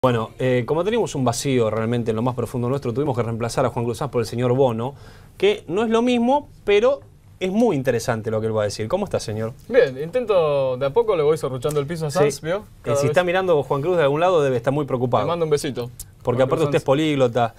Bueno, eh, como teníamos un vacío realmente en lo más profundo nuestro, tuvimos que reemplazar a Juan Cruz por el señor Bono, que no es lo mismo, pero es muy interesante lo que él va a decir. ¿Cómo está, señor? Bien, intento de a poco, le voy sorruchando el piso a Sanz, ¿vio? Eh, si está mirando Juan Cruz de algún lado, debe estar muy preocupado. Le mando un besito. Porque aparte usted es políglota.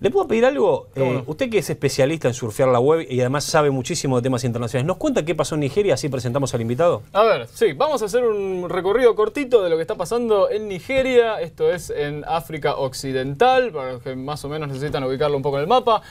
¿Le puedo pedir algo? Eh, usted que es especialista en surfear la web y además sabe muchísimo de temas internacionales, ¿nos cuenta qué pasó en Nigeria? Así presentamos al invitado. A ver, sí, vamos a hacer un recorrido cortito de lo que está pasando en Nigeria. Esto es en África Occidental, para los que más o menos necesitan ubicarlo un poco en el mapa.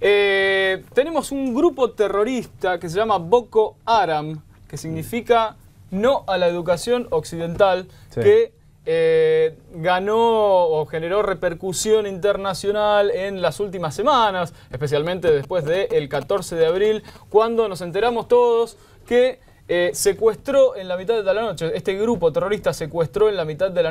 Eh, tenemos un grupo terrorista que se llama Boko Haram, que significa no a la educación occidental, que eh, ganó o generó repercusión internacional en las últimas semanas, especialmente después del 14 de abril, cuando nos enteramos todos que eh, secuestró en la mitad de la noche, este grupo terrorista secuestró en la mitad de la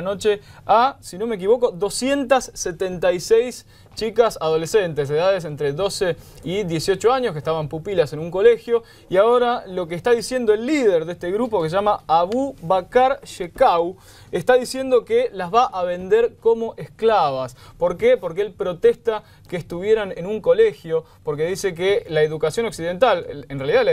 noche a, si no me equivoco, 276 chicas adolescentes de edades entre 12 y 18 años que estaban pupilas en un colegio y ahora lo que está diciendo el líder de este grupo que se llama Abu Bakar Shekau está diciendo que las va a vender como esclavas. ¿Por qué? Porque él protesta que estuvieran en un colegio, porque dice que la educación occidental, en realidad la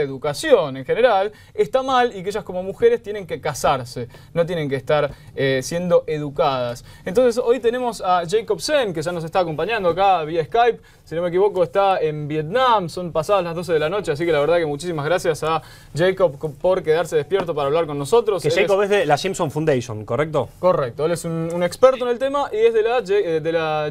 educación en general, está mal y que ellas como mujeres tienen que casarse, no tienen que estar eh, siendo educadas. Entonces hoy tenemos a Jacob Sen, que ya nos está acompañando acá vía Skype, si no me equivoco está en Vietnam, son pasadas las 12 de la noche, así que la verdad que muchísimas gracias a Jacob por quedarse despierto para hablar con nosotros. Que Jacob es de la Simpson Foundation, ¿correcto? Correcto. él es un, experto en el tema y es de la, eh, de la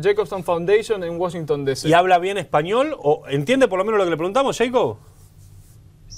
Jacobson Foundation en Washington, D.C. ¿Y habla bien español? ¿O entiende por lo menos lo que le preguntamos, Jacob?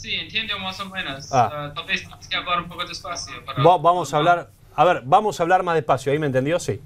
Sí, entiendo más o menos. Ah. Uh, tal vez que hablar un poco despacio. vamos a hablar, a ver, vamos a hablar más despacio, ¿ahí me entendió? Sí.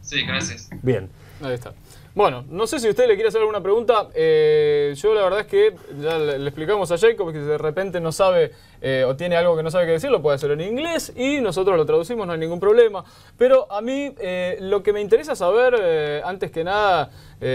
Sí, gracias. Bien. Ahí está. Bueno, no sé si usted le quiere hacer alguna pregunta. Eh, yo la verdad es que ya le, explicamos a Jacob que si de repente no sabe eh, o tiene algo que no sabe qué decir, lo puede hacer en inglés y nosotros lo traducimos, no hay ningún problema. Pero a mí eh, lo que me interesa saber, antes que nada,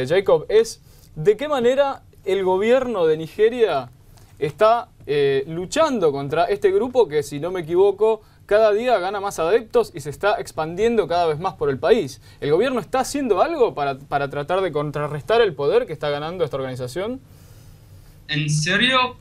Jacob, es de qué manera el gobierno de Nigeria está luchando contra este grupo que, si no me equivoco, cada día gana más adeptos y se está expandiendo cada vez más por el país. ¿El gobierno está haciendo algo para, para tratar de contrarrestar el poder que está ganando esta organización? ¿En serio?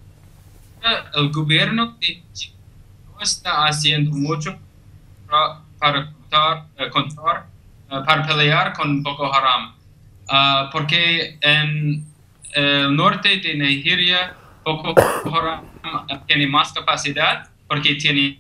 El gobierno no está haciendo mucho para, eh, contar, eh, para pelear con Boko Haram. Ah, porque en el norte de Nigeria, Boko Haram tiene más capacidad porque tiene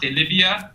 de Libia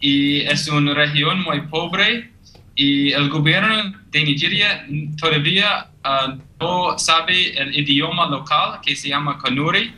y es una región muy pobre y el gobierno de Nigeria todavía ah, no sabe el idioma local que se llama Kanuri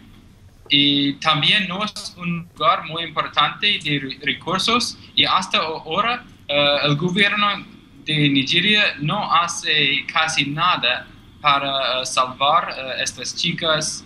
y también no es un lugar muy importante de recursos y hasta ahora ah, el gobierno de Nigeria no hace casi nada para ah, salvar estas chicas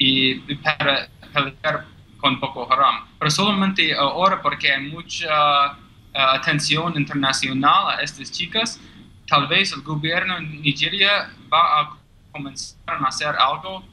y para pelear con Boko Haram. Pero solamente ahora porque hay mucha eh, atención internacional a estas chicas, tal vez el gobierno de Nigeria va a comenzar a hacer algo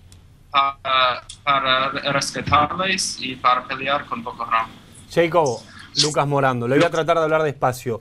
para, rescatarles y para pelear con Boko Haram. Jacob, Lucas Morando, le voy a tratar de hablar despacio.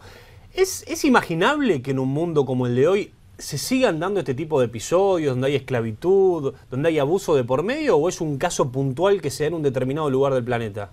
¿Es, ¿Es imaginable que en un mundo como el de hoy se sigan dando este tipo de episodios donde hay esclavitud, donde hay abuso de por medio, o es un caso puntual que se da en un determinado lugar del planeta?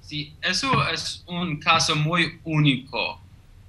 Sí, eso es un caso muy único.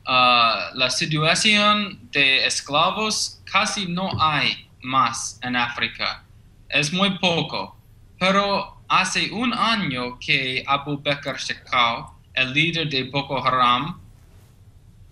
Ah, la situación de esclavos casi no hay más en África. Es muy poco. Pero hace un año que Abu Bakr Shekau, el líder de Boko Haram,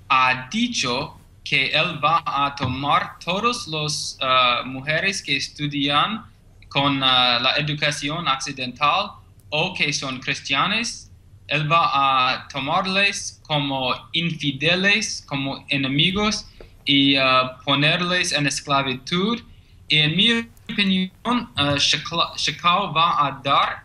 ha dicho que él va a tomar todas las uh, mujeres que estudian con uh, la educación occidental o que son cristianas, él va a tomarles como infideles, como enemigos y uh, ponerles en esclavitud. Y en mi opinión, Shekau va a dar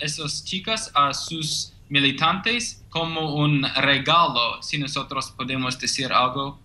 esas chicas a sus militantes como un regalo, si nosotros podemos decir algo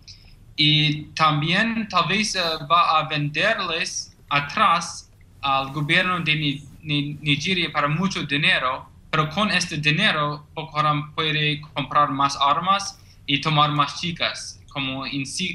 y también tal vez eh, va a venderles atrás al gobierno de Nigeria para mucho dinero, pero con este dinero Boko Haram puede comprar más armas y tomar más chicas, como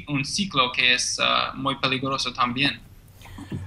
un ciclo que es ah, muy peligroso también.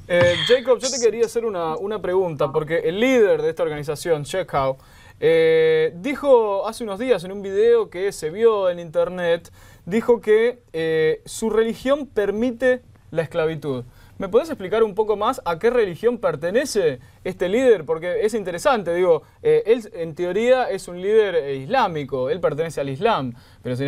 Eh, Jacob, yo te quería hacer una, una, pregunta, porque el líder de esta organización, Chekhov, eh, dijo hace unos días en un video que se vio en internet, dijo que eh, su religión permite la esclavitud. ¿Me podés explicar un poco más a qué religión pertenece este líder? Porque es interesante, digo, eh, él en teoría es un líder islámico, él pertenece al Islam, pero sin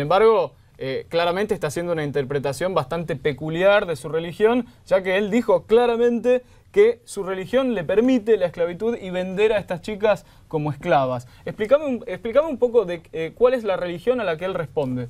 embargo eh, claramente está haciendo una interpretación bastante peculiar de su religión, ya que él dijo claramente que su religión le permite la esclavitud y vender a estas chicas como esclavas. Explícame un, explícame un poco de eh, cuál es la religión a la que él responde.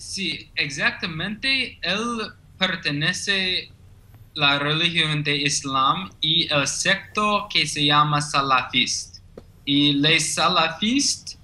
Sí, exactamente. Él pertenece la religión de Islam y el secto que se llama salafist. Y los salafistas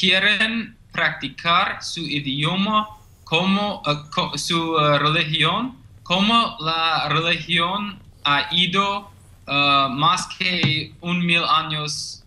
quieren practicar su idioma como uh, su uh, religión, como la religión ha ido uh, más que un mil años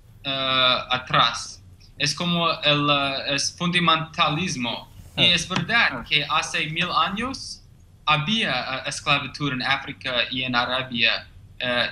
atrás. Es como el fundamentalismo. Y ah. es verdad ah. que hace mil años había esclavitud en África y en Arabia.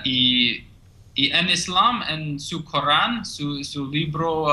y, y, en Islam, en su Corán, su, su libro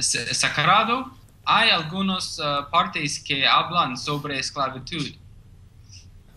sagrado, hay algunas uh, partes que hablan sobre esclavitud.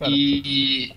Y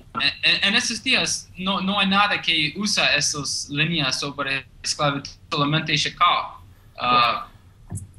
en, esos días no, no, hay nada que usa esas líneas sobre esclavitud, solamente Shekau. Uh,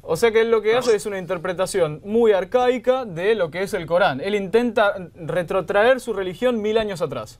o sea que él lo que hace es una interpretación muy arcaica de lo que es el Corán. Él intenta retrotraer su religión mil años atrás.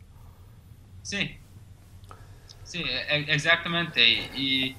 Sí, sí, e, exactamente. Y,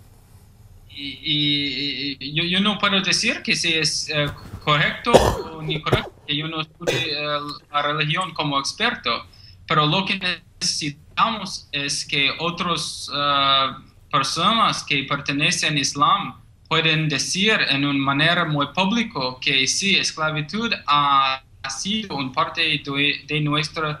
y, yo, no puedo decir que si es eh, correcto o ni correcto, que yo no estudie eh, la religión como experto, pero lo que necesitamos es que otras eh, personas que pertenecen al Islam pueden decir en una manera muy pública que sí, esclavitud ha, sido una parte de, nuestra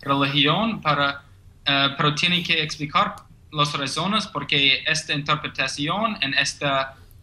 religión, para, pero tiene que explicar las razones porque esta interpretación en este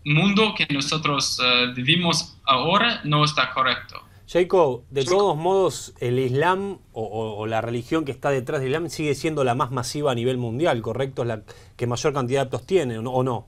mundo que nosotros eh, vivimos ahora no está correcto. Jacob, de todos modos, el Islam o, la religión que está detrás del Islam sigue siendo la más masiva a nivel mundial, ¿correcto? Es la que mayor cantidad de actos tiene, ¿o no?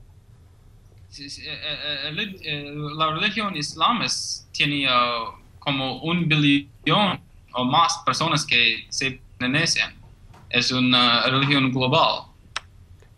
Sí, eh, eh, la religión islam tiene como un billón o más personas que se pertenecen. Es una religión global.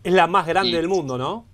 Es la más grande del mundo, ¿no?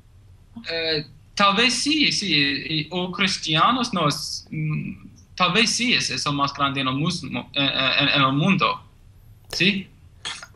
Eh, tal vez sí, sí. o cristianos, no. Mm, tal vez sí es, es el más grande en el, eh, eh, en, el mundo. ¿Sí?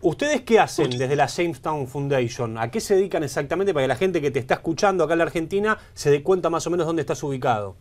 ¿Ustedes qué hacen desde la Jamestown Foundation? ¿A qué se dedican exactamente para que la gente que te está escuchando acá en la Argentina se dé cuenta más o menos dónde estás ubicado?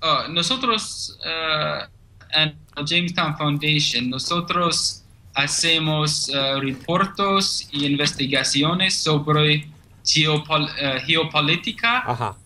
Ah, nosotros, en la Jamestown Foundation, nosotros hacemos uh, reportes y investigaciones sobre uh, geopolítica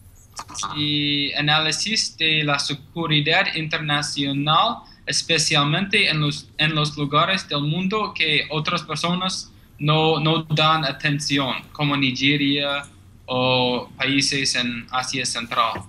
y análisis de la seguridad internacional, especialmente en los, en los lugares del mundo que otras personas no, no dan atención, como Nigeria o países en Asia Central.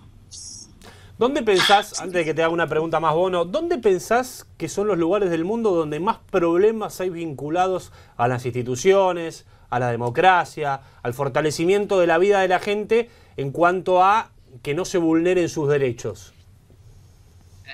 ¿Dónde pensás, antes de que te haga una pregunta más, Bono, ¿dónde pensás que son los lugares del mundo donde más problemas hay vinculados a las instituciones, a la democracia, al fortalecimiento de la vida de la gente en cuanto a que no se vulneren sus derechos?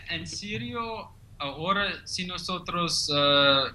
En serio, ahora si nosotros uh,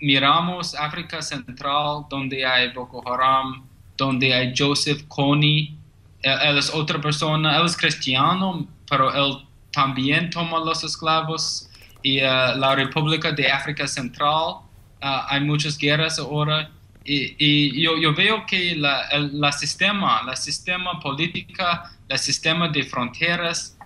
miramos África Central, donde hay Boko Haram, donde hay Joseph Kony, él, es otra persona, él es cristiano, pero él también toma los esclavos. Y uh, la República de África Central, hay muchas guerras ahora. Y, yo, yo, veo que la, el sistema, la sistema política, el sistema de fronteras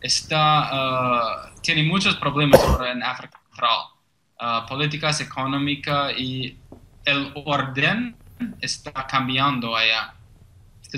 está, uh, tiene muchos problemas ahora en África Central. políticas económicas y el orden está cambiando allá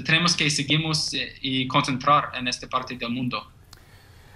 tenemos que seguimos eh, y concentrar en esta parte del mundo.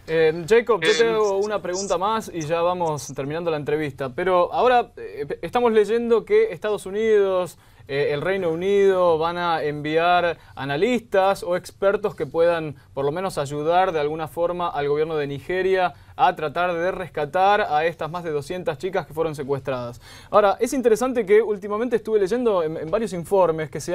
Eh, Jacob, yo Eh, te hago una pregunta más y ya vamos terminando la entrevista. Pero ahora eh, estamos leyendo que Estados Unidos, eh, el Reino Unido van a enviar analistas o expertos que puedan por lo menos ayudar de alguna forma al gobierno de Nigeria a tratar de rescatar a estas más de 200 chicas que fueron secuestradas. Ahora, es interesante que últimamente estuve leyendo en, en varios informes que se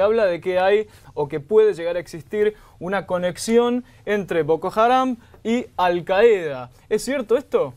habla de que hay o que puede llegar a existir una conexión entre Boko Haram y Al Qaeda. ¿Es cierto esto?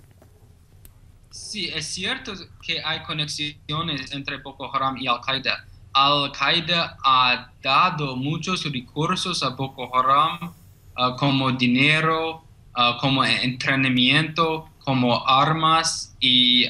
Sí, es cierto que hay conexiones entre Boko Haram y Al Qaeda. Al Qaeda ha dado muchos recursos a Boko Haram ah, como dinero, ah, como entrenamiento, como armas y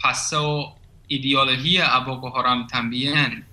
pasó ideología a Boko Haram también.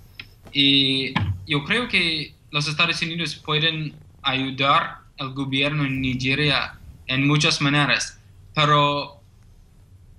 Y yo creo que los Estados Unidos pueden ayudar al gobierno en Nigeria en muchas maneras, pero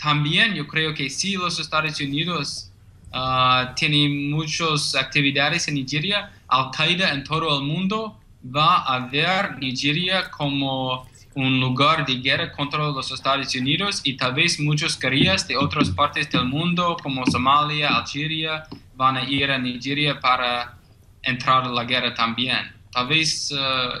también yo creo que si los Estados Unidos ah, tienen muchas actividades en Nigeria, Al Qaeda en todo el mundo va a ver Nigeria como un lugar de guerra contra los Estados Unidos y tal vez muchos guerrillas de otras partes del mundo como Somalia, Algeria van a ir a Nigeria para entrar en la guerra también. Tal vez ah,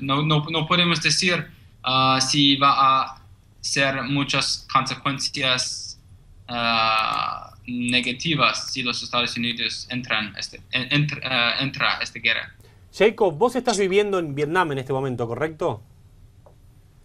no, no, no podemos decir ah, si va a ser muchas consecuencias negativas si los Estados Unidos entran este, en- entra, entra a esta guerra. Jacob, vos estás viviendo en Vietnam en este momento, ¿correcto?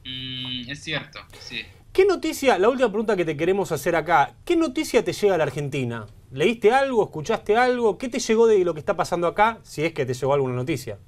Mm, es cierto, sí. ¿Qué noticia, la última pregunta que te queremos hacer acá, ¿qué noticia te llega a la Argentina? ¿Leíste algo? ¿Escuchaste algo? ¿Qué te llegó de lo que está pasando acá? Si es que te llegó alguna noticia.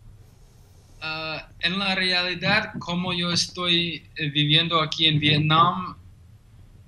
Ah, en la realidad, como yo estoy eh, viviendo aquí en Vietnam,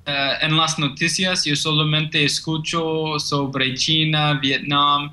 en las noticias yo solamente escucho sobre China, Vietnam,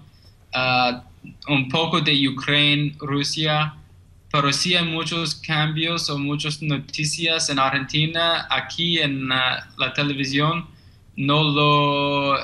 ah, un poco de Ucrania, Rusia, pero sí hay muchos cambios o muchas noticias en Argentina. Aquí en ah, la televisión no lo,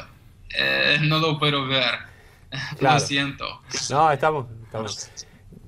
eh, no lo puedo ver. Claro. Lo siento. No, estamos. estamos.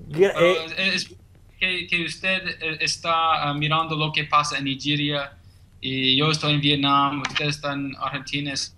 Gra- Pero eh, es que, que usted eh, está mirando lo que pasa en Nigeria y yo estoy en Vietnam, usted está en Argentina, es,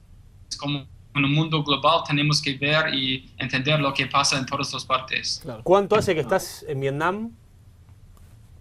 como en un mundo global tenemos que ver y entender lo que pasa en todas las partes. ¿Cuánto hace que estás en Vietnam?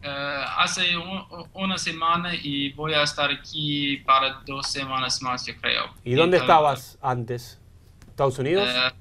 Eh, hace un- una semana y voy a estar aquí para dos semanas más, yo creo. ¿Y dónde estabas antes? ¿Estados Unidos? Eh,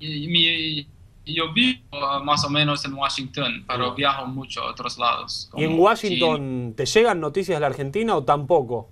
y- yo vivo más o menos en Washington, pero viajo mucho a otros lados. ¿Y en Washington te llegan noticias de la Argentina o tampoco?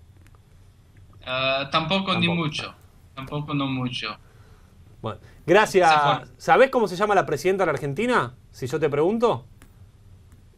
Eh, tampoco, ni mucho. Tampoco no mucho. Bueno, gracias. ¿Sabés cómo se llama la presidenta de la Argentina? Si yo te pregunto.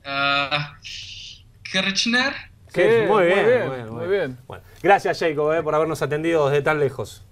Eh, Kirchner. Sí, muy, bien, muy bien, muy bien, muy bien. Bueno, gracias, Jacob, eh, por habernos atendido desde tan lejos.